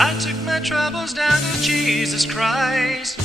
I took my troubles down to Jesus Christ,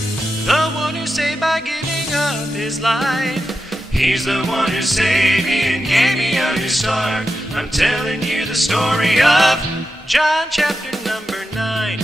the one who saved by giving up his life. He's the one who saved me and gave me a new start. I'm telling you the story of John chapter number 9.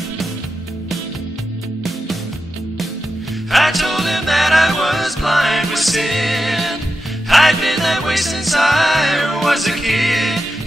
I told him that I was blind with sin. I'd been that way since I was a kid.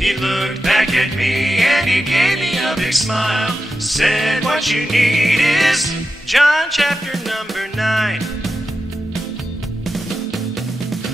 He looked back at me and he gave me a big smile. Said, What you need is John chapter number 9.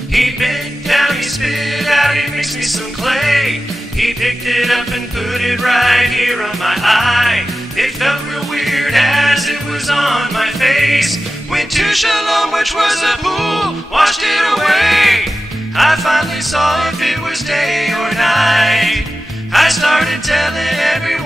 He bent down, he spit out, he mixed me some clay. He picked it up and put it right here on my eye. It felt real weird as it was on my face. Went to Siloam, which was a pool, washed it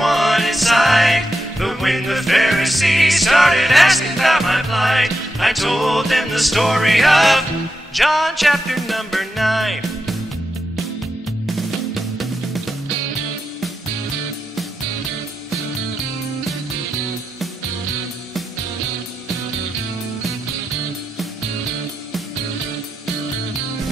everyone in sight. But when the Pharisees started asking about my plight, I told them the story of John chapter number 9.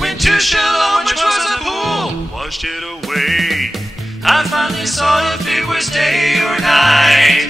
Went to Siloam, which was a pool, washed it away. I finally saw it was day or night.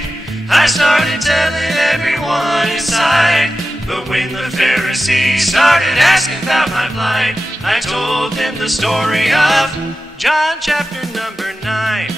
I started telling everyone inside. But when the Pharisees started asking about my plight, I told them the story of John chapter number 9.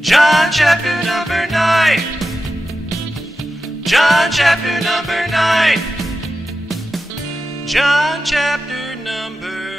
John chapter number 9. John chapter number 9. John chapter number